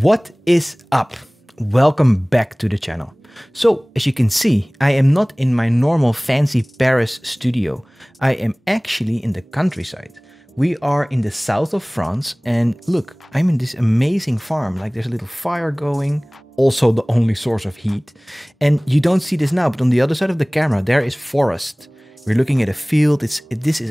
What is up? Welcome back to the channel. So, as you can see, I am not in my normal fancy Paris studio. I am actually in the countryside. We are in the south of France and look, I'm in this amazing farm. Like there's a little fire going, also the only source of heat. And you don't see this now, but on the other side of the camera, there is forest. We're looking at a field. It's it, This is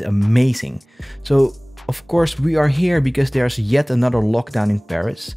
amazing. So, of course, we are here because there's yet another lockdown in Paris.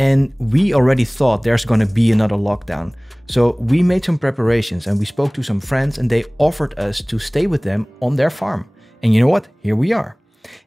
And we already thought there's going to be another lockdown. So we made some preparations and we spoke to some friends and they offered us to stay with them on their farm. And you know what? Here we are.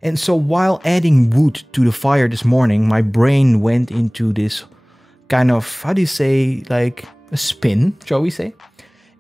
And so while adding wood to the fire this morning, my brain went into this kind of, how do you say, like a spin, shall we say?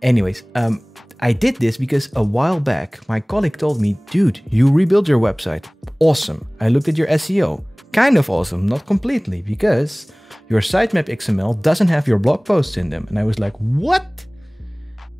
Anyways, um, I did this because a while back, my colleague told me, dude, you rebuilt your website. Awesome. I looked at your SEO kind of awesome, not completely, because your sitemap XML doesn't have your blog posts in them. And I was like, what?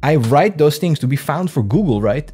I write those things to be found for Google, right?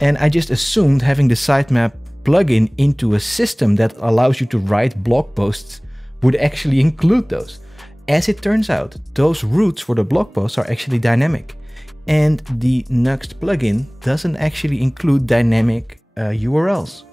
And I just assumed having the sitemap plugin into a system that allows you to write blog posts would actually include those. As it turns out, those routes for the blog posts are actually dynamic. And the Nuxt plugin doesn't actually include dynamic uh, URLs.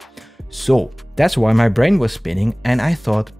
So that's why my brain was spinning and I thought,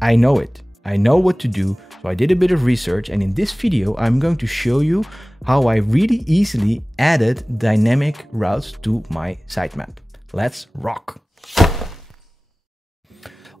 I know it. I know what to do. So I did a bit of research and in this video, I'm going to show you how I really easily added dynamic routes to my sitemap. Let's rock.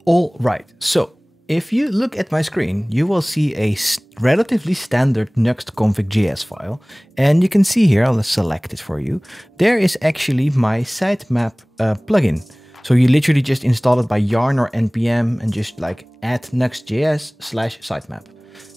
All right, so if you look at my screen, you will see a relatively standard Nuxt config.js file. And you can see here, I'll select it for you. There is actually my sitemap uh, plugin. So you literally just install it by yarn or npm and just like add nuxt.js slash sitemap.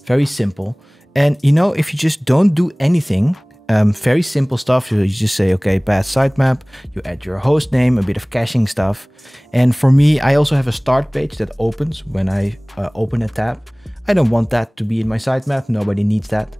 Very simple. And you know, if you just don't do anything, um, very simple stuff. You just say, okay, path sitemap, you add your host name, a bit of caching stuff. And for me, I also have a start page that opens when I uh, open a tab. I don't want that to be in my sitemap. Nobody needs that.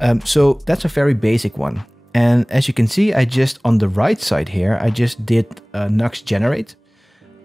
Um, so that's a very basic one. And as you can see, I just on the right side here, I just did uh, Nuxt generate.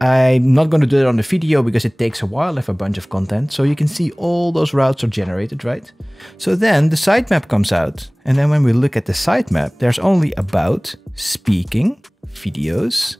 I'm not going to do it on the video because it takes a while, I have a bunch of content. So you can see all those routes are generated, right? So then the sitemap comes out. And then when we look at the sitemap, there's only about, speaking, videos,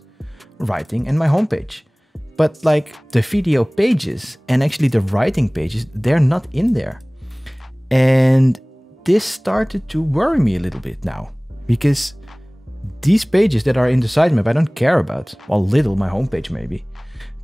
writing, and my homepage. But like the video pages and actually the writing pages, they're not in there. And this started to worry me a little bit now because these pages that are in the sitemap, I don't care about. Well, little, my homepage maybe.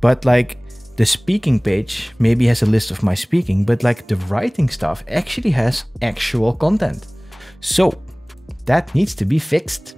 But like the speaking page maybe has a list of my speaking, but like the writing stuff actually has actual content. So that needs to be fixed.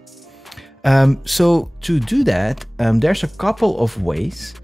Um, so to do that, um, there's a couple of ways.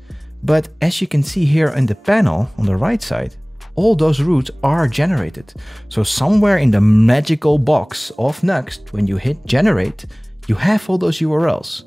But as you can see here in the panel on the right side, all those routes are generated. So somewhere in the magical box of Nuxt, when you hit generate, you have all those URLs.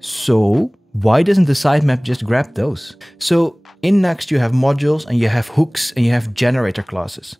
So why doesn't the sitemap just grab those? So in Nuxt, you have modules and you have hooks and you have generator classes,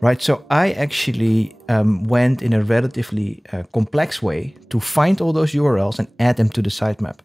right? So I actually um, went in a relatively uh, complex way to find all those URLs and add them to the sitemap.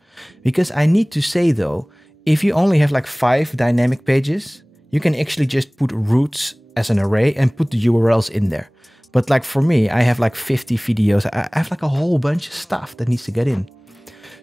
Because I need to say though, if you only have like five dynamic pages, you can actually just put routes as an array and put the URLs in there. But like for me, I have like 50 videos. I have like a whole bunch of stuff that needs to get in.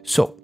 So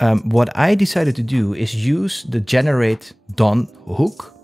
um, what I decided to do is use the generate done hook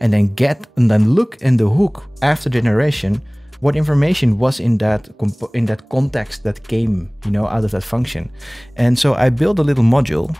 and then get and then look in the hook after generation what information was in that in that context that came you know out of that function and so i built a little module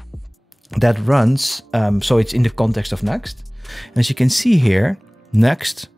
that runs um, so it's in the context of Nuxt and as you can see here Nuxt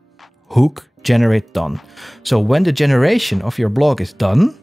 hook generate done. So when the generation of your blog is done,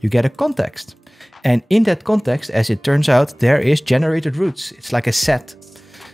you get a context. And in that context, as it turns out, there is generated routes. It's like a set.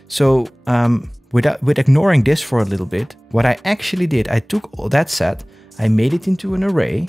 So um, without, with ignoring this for a little bit, what I actually did, I took all that set, I made it into an array,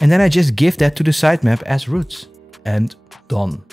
and then I just give that to the sitemap as routes And done.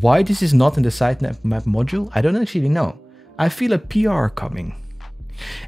Why this is not in the sitemap map module, I don't actually know. I feel a PR coming.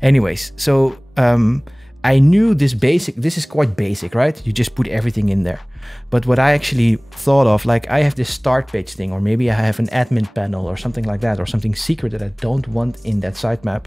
Anyways, so um, I knew this basic, this is quite basic, right? You just put everything in there. But what I actually thought of, like I have this start page thing, or maybe I have an admin panel or something like that, or something secret that I don't want in that sitemap.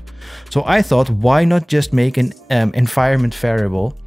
So I thought, why not just make an um, environment variable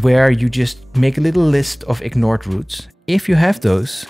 where you just make a little list of ignored routes. If you have those,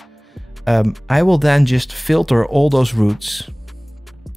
um, I will then just filter all those routes.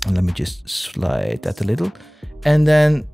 And let me just slide that a little. And then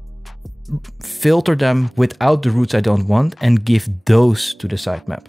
filter them without the routes I don't want and give those to the sitemap.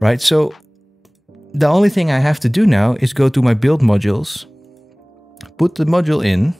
Right, so the only thing I have to do now is go to my build modules, put the module in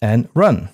and run.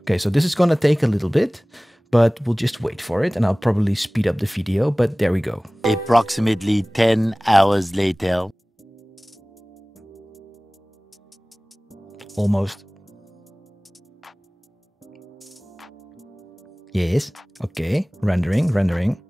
Okay, so this is gonna take a little bit, but we'll just wait for it and I'll probably speed up the video, but there we go. Approximately 10 hours later. Almost. Yes, okay, rendering, rendering.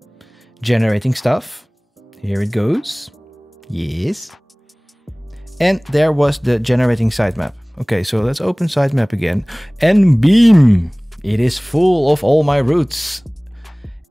Generating stuff. Here it goes. Yes. And there was the generating sitemap. Okay, so let's open sitemap again. And beam! It is full of all my routes.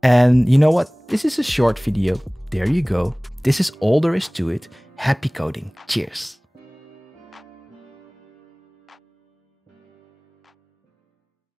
And you know what? This is a short video. There you go. This is all there is to it. Happy coding. Cheers.